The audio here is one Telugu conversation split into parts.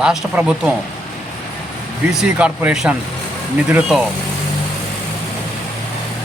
రాష్ట్ర ప్రభుత్వం బీసీ కార్పొరేషన్ నిధులతో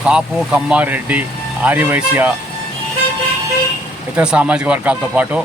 కాపు కమ్మారెడ్డి ఆర్యవైశ్య ఇతర సామాజిక వర్గాలతో పాటు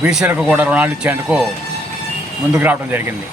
బీసీలకు కూడా రుణాలు ఇచ్చేందుకు ముందుకు రావడం జరిగింది.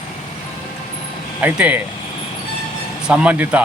అయితే సంబంధిత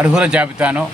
అర్హుల జాబితాను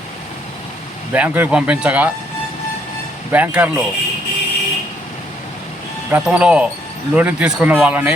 బ్యాంకులకు పంపించగా బ్యాంకర్లు గతంలో లోన్ తీసుకున్న వాళ్ళని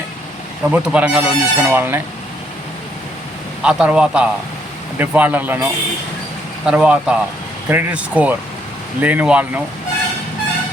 ప్రభుత్వ పరంగా లోన్ తీసుకున్న వాళ్ళని ఆ తర్వాత డిఫాల్టర్లను తర్వాత క్రెడిట్ స్కోర్ లేని వాళ్ళను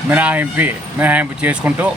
మినహాయింపి మినహాయింపు చేసుకుంటూ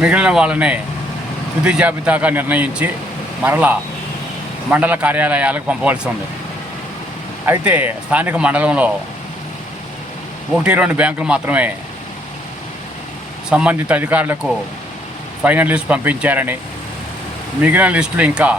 మిగిలిన వాళ్ళని తుది జాబితాగా నిర్ణయించి మరలా మండల కార్యాలయాలకు పంపవలసి ఉంది. అయితే స్థానిక మండలంలో ఒకటి రెండు బ్యాంకులు మాత్రమే సంబంధిత అధికారులకు ఫైనల్ లిస్ట్ పంపించారని మిగిలిన లిస్టులు ఇంకా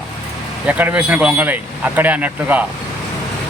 ఎక్కడ వేసిన గొంగలై అక్కడే అన్నట్లుగా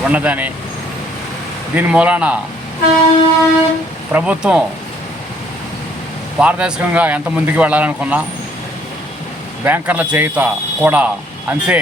ఉన్నదని. దీని మూలాన ప్రభుత్వం పారదర్శకంగా ఎంత ముందుకు వెళ్ళాలనుకున్నా బ్యాంకర్ల చేయుత కూడా అంతే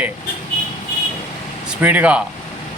స్పీడ్గా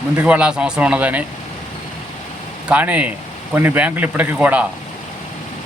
ముందుకు వెళ్ళాల్సిన అవసరం ఉన్నదని. కానీ కొన్ని బ్యాంకులు ఇప్పటికీ కూడా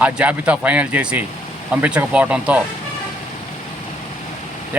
ఆ జాబితా ఫైనల్ చేసి పంపించకపోవడంతో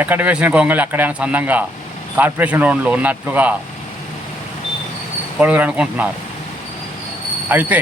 ఎక్కడ వేసిన గొంగలు ఎక్కడైనా సందంగా కార్పొరేషన్ లోన్లు ఉన్నట్లుగా పలువురు అనుకుంటున్నారు. అయితే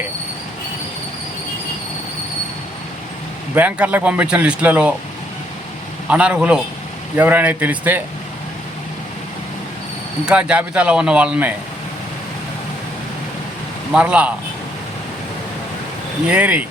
బ్యాంకర్లకు పంపించిన లిస్టులలో అనర్హులు ఎవరైనా తెలిస్తే ఇంకా జాబితాలో ఉన్న వాళ్ళని మరలా ఏరి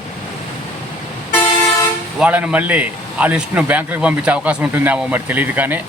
వాళ్ళని మళ్ళీ ఆ లిస్టును బ్యాంకులకు పంపించే అవకాశం ఉంటుందేమో మరి తెలియదు కానీ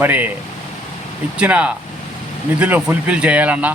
మరి ఇచ్చిన నిధులు ఫుల్ఫిల్ చేయాలన్నా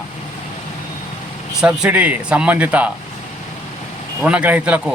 సబ్సిడీ సంబంధిత రుణగ్రహీతలకు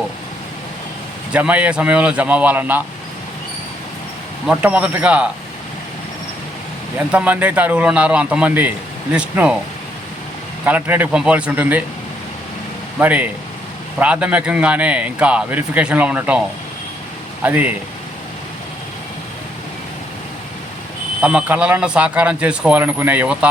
జమ అయ్యే సమయంలో జమ అవ్వాలన్నా మొట్టమొదటిగా ఎంతమంది అయితే అర్హులు ఉన్నారో అంతమంది లిస్ట్ను కలెక్టరేట్కి పంపవలసి ఉంటుంది. మరి ప్రాథమికంగానే ఇంకా వెరిఫికేషన్లో ఉండటం అది తమ కళలను సాకారం చేసుకోవాలనుకునే యువత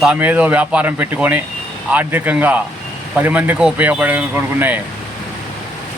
తామేదో వ్యాపారం పెట్టుకొని ఆర్థికంగా పది మందికి ఉపయోగపడాలనుకునే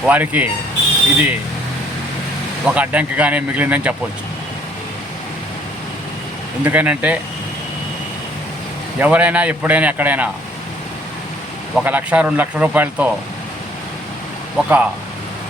వారికి ఇది ఒక అడ్డంకిగానే మిగిలిందని చెప్పవచ్చు ఎందుకనంటే ఎవరైనా ఎప్పుడైనా ఎక్కడైనా ఒక లక్ష రెండు లక్షల రూపాయలతో ఒక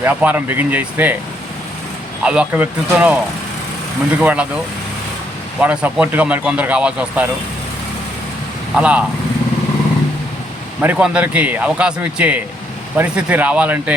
వ్యాపారం బిగిన్ చేస్తే అది ఒక వ్యక్తితోనూ ముందుకు వెళ్ళదు. వాళ్ళకి సపోర్ట్గా మరికొందరు కావాల్సి వస్తారు. అలా మరికొందరికి అవకాశం ఇచ్చే పరిస్థితి రావాలంటే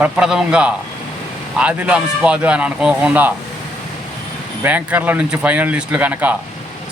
ప్రప్రథమంగా ఆదిలో అంశపాదు అని అనుకోకుండా బ్యాంకర్ల నుంచి ఫైనల్ లిస్టులు కనుక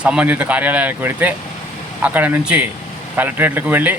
సంబంధిత కార్యాలయాలకు వెళితే అక్కడ నుంచి కలెక్టరేట్లకు వెళ్ళి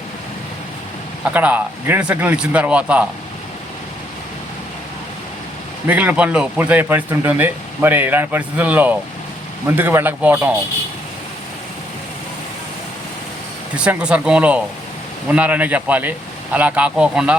అక్కడ గ్రీన్ సిగ్నల్ ఇచ్చిన తర్వాత మిగిలిన పనులు పూర్తయ్యే పరిస్థితి ఉంటుంది. మరి ఇలాంటి పరిస్థితుల్లో ముందుకు వెళ్ళకపోవటం త్రిశంకు స్వర్గంలో ఉన్నారనే చెప్పాలి. అలా కాకోకుండా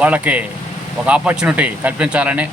వాళ్ళకి ఒక ఆపర్చునిటీ కల్పించాలని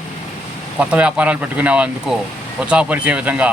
కొత్త వ్యాపారాలు పెట్టుకునేందుకు ఉత్సాహపరిచే విధంగా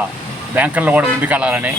బ్యాంకుల్లో కూడా ముందుకెళ్ళాలని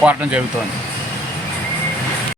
కోరటం జరుగుతోంది.